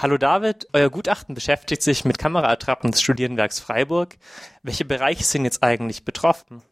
Hallo David, euer Gutachten beschäftigt sich mit Kameraattrappen des Studierendenwerks Freiburg. Welche Bereiche sind jetzt eigentlich betroffen?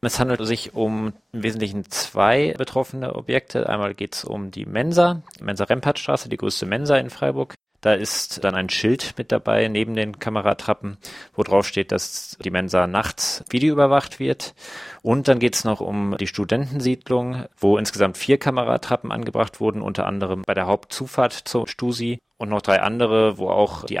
Es handelt sich um im Wesentlichen zwei betroffene Objekte. Einmal geht es um die Mensa, Mensa-Rempartstraße, die größte Mensa in Freiburg. Da ist dann ein Schild mit dabei neben den Kameratrappen, wo drauf steht, dass die Mensa nachts videoüberwacht wird. Und dann geht es noch um die Studentensiedlung, wo insgesamt vier Kameratrappen angebracht wurden, unter anderem bei der Hauptzufahrt zur Stusi und noch drei andere, wo auch die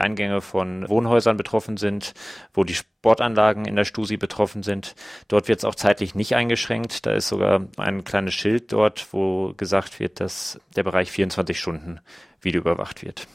Eingänge von Wohnhäusern betroffen sind, wo die Sportanlagen in der Stusi betroffen sind. Dort wird es auch zeitlich nicht eingeschränkt. Da ist sogar ein kleines Schild dort, wo gesagt wird, dass der Bereich 24 Stunden videoüberwacht wird.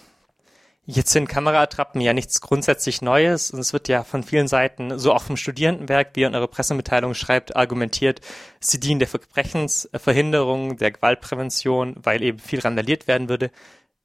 Jetzt sind Kameraattrappen ja nichts grundsätzlich Neues und es wird ja von vielen Seiten, so auch vom Studierendenwerk, wie ihr in eurer Pressemitteilung schreibt, argumentiert, sie dienen der Verbrechensverhinderung, der Gewaltprävention, weil eben viel randaliert werden würde.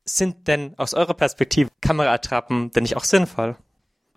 Sind denn aus eurer Perspektive Kameraattrappen denn nicht auch sinnvoll?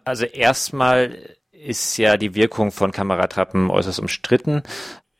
Also erstmal ist ja die Wirkung von Kameratrappen äußerst umstritten.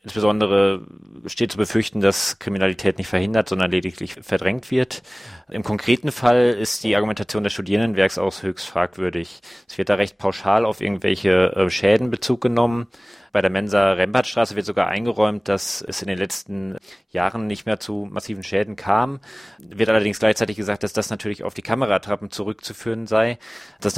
Insbesondere steht zu befürchten, dass Kriminalität nicht verhindert, sondern lediglich verdrängt wird. Im konkreten Fall ist die Argumentation des Studierendenwerks auch höchst fragwürdig. Es wird da recht pauschal auf irgendwelche äh, Schäden Bezug genommen. Bei der Mensa Rembartstraße wird sogar eingeräumt, dass es in den letzten Jahren nicht mehr zu massiven Schäden kam. Wird allerdings gleichzeitig gesagt, dass das natürlich auf die Kameratrappen zurückzuführen sei. Das ist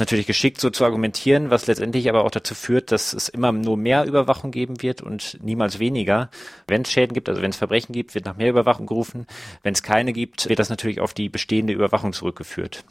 natürlich geschickt so zu argumentieren, was letztendlich aber auch dazu führt, dass es immer nur mehr Überwachung geben wird und niemals weniger. Wenn es Schäden gibt, also wenn es Verbrechen gibt, wird nach mehr Überwachung gerufen. Wenn es keine gibt, wird das natürlich auf die bestehende Überwachung zurückgeführt.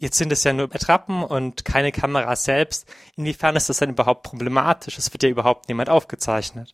Jetzt sind es ja nur Attrappen und keine Kamera selbst. Inwiefern ist das denn überhaupt problematisch? Es wird ja überhaupt niemand aufgezeichnet.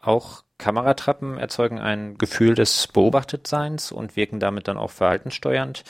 Auch Kameratrappen erzeugen ein Gefühl des Beobachtetseins und wirken damit dann auch verhaltenssteuernd.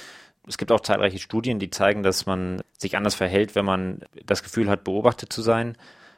Es gibt auch zahlreiche Studien, die zeigen, dass man sich anders verhält, wenn man das Gefühl hat, beobachtet zu sein.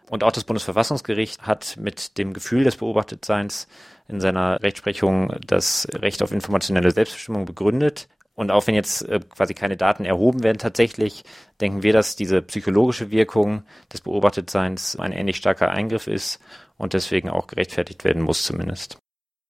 Und auch das Bundesverfassungsgericht hat mit dem Gefühl des Beobachtetseins in seiner Rechtsprechung das Recht auf informationelle Selbstbestimmung begründet. Und auch wenn jetzt äh, quasi keine Daten erhoben werden, tatsächlich denken wir, dass diese psychologische Wirkung des Beobachtetseins ein ähnlich starker Eingriff ist und deswegen auch gerechtfertigt werden muss zumindest.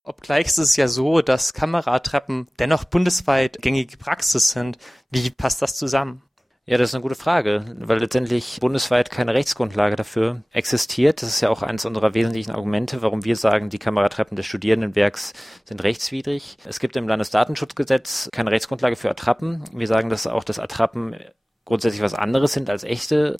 Obgleich ist es ja so, dass Kameratreppen dennoch bundesweit gängige Praxis sind. Wie passt das zusammen? Ja, das ist eine gute Frage, weil letztendlich bundesweit keine Rechtsgrundlage dafür existiert. Das ist ja auch eines unserer wesentlichen Argumente, warum wir sagen, die Kameratreppen des Studierendenwerks sind rechtswidrig. Es gibt im Landesdatenschutzgesetz keine Rechtsgrundlage für Attrappen. Wir sagen, dass auch das Attrappen grundsätzlich was anderes sind als echte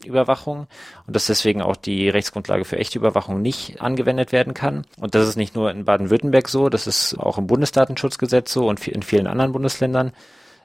Überwachung und dass deswegen auch die Rechtsgrundlage für echte Überwachung nicht angewendet werden kann. Und das ist nicht nur in Baden-Württemberg so, das ist auch im Bundesdatenschutzgesetz so und in vielen anderen Bundesländern.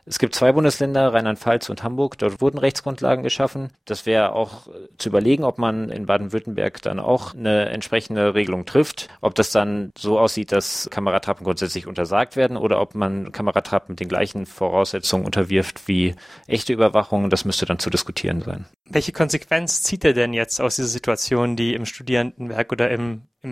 Es gibt zwei Bundesländer, Rheinland-Pfalz und Hamburg. Dort wurden Rechtsgrundlagen geschaffen. Das wäre auch zu überlegen, ob man in Baden-Württemberg dann auch eine entsprechende Regelung trifft. Ob das dann so aussieht, dass Kameratrappen grundsätzlich untersagt werden oder ob man Kameratrappen den gleichen Voraussetzungen unterwirft wie echte Überwachung. Das müsste dann zu diskutieren sein. Welche Konsequenz zieht er denn jetzt aus dieser Situation, die im Studierendenwerk oder im im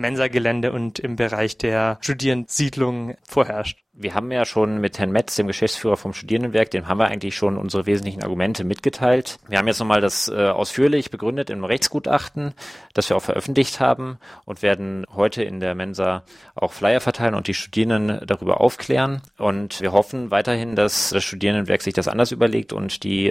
Mensa-Gelände und im Bereich der Studierendensiedlung vorherrscht. Wir haben ja schon mit Herrn Metz, dem Geschäftsführer vom Studierendenwerk, dem haben wir eigentlich schon unsere wesentlichen Argumente mitgeteilt. Wir haben jetzt nochmal das äh, ausführlich begründet im Rechtsgutachten, das wir auch veröffentlicht haben und werden heute in der Mensa auch Flyer verteilen und die Studierenden darüber aufklären. Und wir hoffen weiterhin, dass das Studierendenwerk sich das anders überlegt und die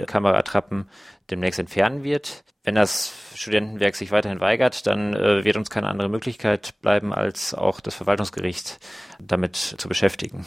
Kameraattrappen demnächst entfernen wird. Wenn das Studentenwerk sich weiterhin weigert, dann äh, wird uns keine andere Möglichkeit bleiben, als auch das Verwaltungsgericht damit zu beschäftigen.